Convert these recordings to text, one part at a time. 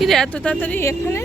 কি রে এত তাড়াতাড়ি এখানে?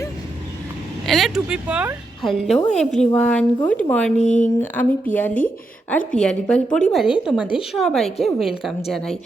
এনে টুপি পর। Hello everyone good morning. আমি পিয়ালি আর পিয়ালি পিয়ালিপাল পরিবারে তোমাদের সবাইকে ওয়েলকাম জানাই।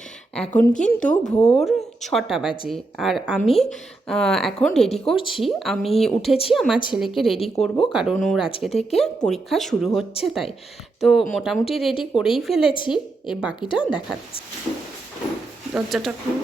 এখন কিন্তু ভোর ছটা বাজে আর আমি এখন রেডি করছি। আমি উঠেছি আমার ছেলেকে রেডি করব কারণ ওর আজকে থেকে পরীক্ষা শুরু হচ্ছে তাই। তো মোটামুটি রেডি করেই ফেলেছি এ বাকিটা দেখাচ্ছি। দরজাটা খুল।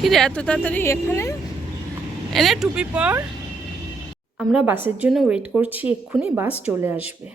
কি রে এত তাড়াতাড়ি এখানে? এনে টুপি পর। আমরা বাসের জন্য ওয়েট করছি, এক্ষুনি বাস চলে আসবে।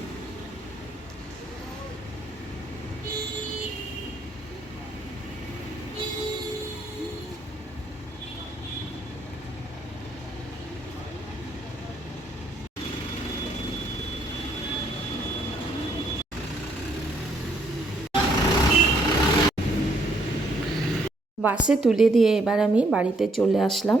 বাসে তুলে দিয়ে এবার আমি বাড়িতে চলে আসলাম।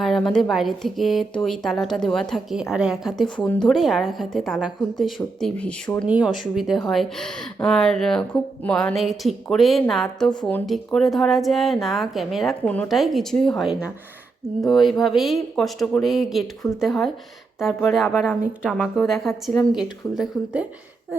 আর আমাদের বাইরে থেকে তো এই তালাটা দেওয়া থাকে। আর এক হাতে ফোন ধরে আর এক হাতে তালা খুলতে সত্যি ভীষণই অসুবিধে হয়। আর খুব মানে ঠিক করে না তো ফোন ঠিক করে ধরা যায়, না ক্যামেরা, কোনোটাই কিছুই হয় না। তো এইভাবেই কষ্ট করে গেট খুলতে হয়। তারপরে আবার আমি একটু আমাকেও দেখাচ্ছিলাম গেট খুলতে খুলতে।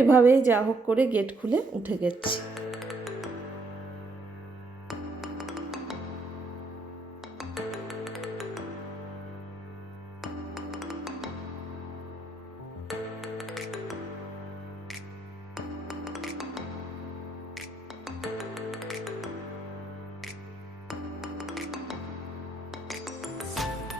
এভাবেই যা হোক করে গেট খুলে উঠে গেছি।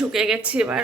ঢুকে গেছি, এবার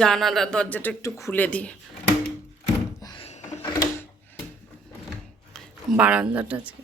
জানালা দরজাটা একটু খুলে দিই। বারান্দাটা আজকে।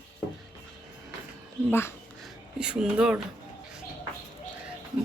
বাহ, কি সুন্দর।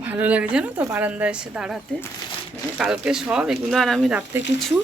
ভালো লাগে জানো তো বারান্দায় এসে দাঁড়াতে। কালকে সব এগুলো আর আমি রাত্রে কিছু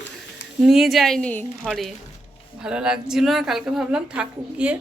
নিয়ে যাইনি ঘরে। ভালো লাগছিল না, কালকে ভাবলাম থাকুক গিয়ে,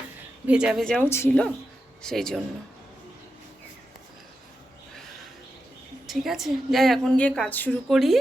ভেজা ভেজাও ছিল, সেই জন্য। ঠিক আছে? যাই, এখন গিয়ে কাজ শুরু করি।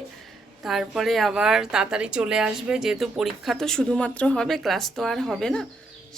তারপরে আবার তাড়াতাড়ি চলে আসবে, যেহেতু পরীক্ষা তো শুধুমাত্র হবে, ক্লাস তো আর হবে না,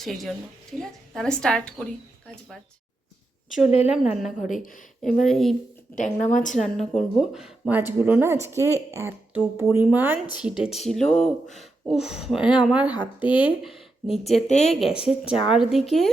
সেই জন্য, ঠিক আছে? তাহলে স্টার্ট করি, কাজ বাজ। চলে এলাম রান্নাঘরে। এবার এই ট্যাংরা মাছ রান্না করব। মাছগুলো না আজকে এত পরিমাণ ছিটেছিল, উফ মানে আমার হাতে নিচেতে গ্যাসের চারদিকে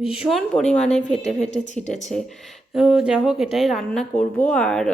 ভীষণ পরিমাণে ফেটে ফেটে ছিটেছে। তো যা হোক, এটাই রান্না করব। আর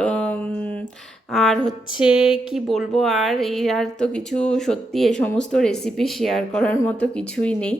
আর হচ্ছে কি বলব, আর এই আর তো কিছু সত্যি এ সমস্ত রেসিপি শেয়ার করার মতো কিছুই নেই।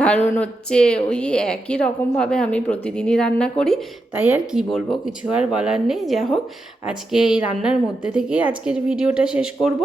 কারণ হচ্ছে ওই একই রকমভাবে আমি প্রতিদিনই রান্না করি, তাই আর কি বলব, কিছু আর বলার নেই। যা হোক, আজকে এই রান্নার মধ্যে থেকেই আজকের ভিডিওটা শেষ করব।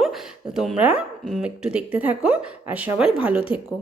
তোমরা একটু দেখতে থাকো, আর সবাই ভালো থেকো।